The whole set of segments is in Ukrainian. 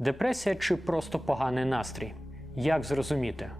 Депресія чи просто поганий настрій? Як зрозуміти?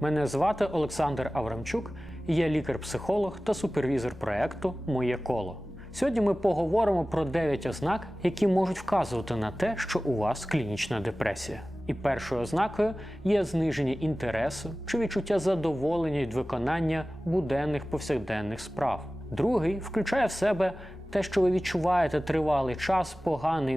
Мене звати Олександр Аврамчук, і я лікар-психолог та супервізор проекту Моє коло. Сьогодні ми поговоримо про 9 ознак, які можуть вказувати на те, що у вас клінічна депресія. І першою ознакою є зниження інтересу чи відчуття задоволення від виконання буденних повсякденних справ. Другий включає в себе те, що ви відчуваєте тривалий час, поганий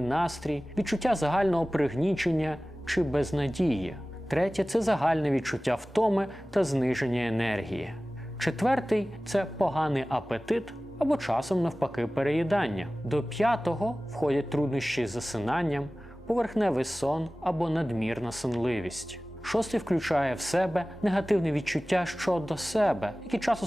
настрій, відчуття загального пригнічення чи безнадії. Третє це загальне відчуття втоми та зниження енергії. Четвертий це поганий апетит або часом навпаки переїдання. До п'ятого входять труднощі з засинанням, поверхневий сон або надмірна сонливість. Шостий включає в себе негативне відчуття щодо себе, які часто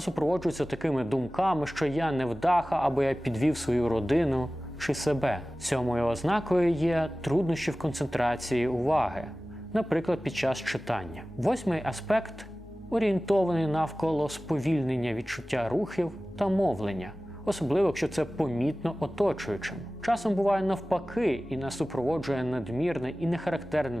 супроводжуються такими думками, що я невдаха або я підвів свою родину чи себе. Сьомою ознакою є труднощі в концентрації уваги, наприклад, під час читання. Восьмий аспект орієнтований навколо сповільнення відчуття рухів та мовлення, особливо якщо це помітно оточуючим. Часом буває навпаки і нас супроводжує надмірна і нехарактерна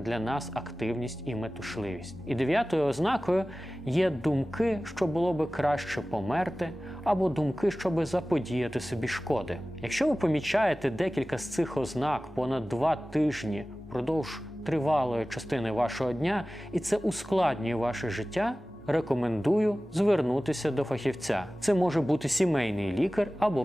для нас активність і метушливість. І дев'ятою ознакою є думки, що було би краще померти, або думки, щоби заподіяти собі шкоди. Якщо ви помічаєте декілька з цих ознак понад два тижні впродовж тривалої частини вашого дня, і це ускладнює ваше життя. Рекомендую звернутися до фахівця. Це може бути сімейний лікар або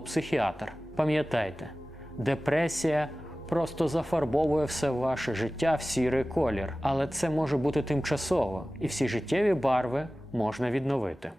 психіатр. Пам'ятайте, депресія просто зафарбовує все ваше життя в сірий колір, але це може бути тимчасово, і всі життєві барви можна відновити.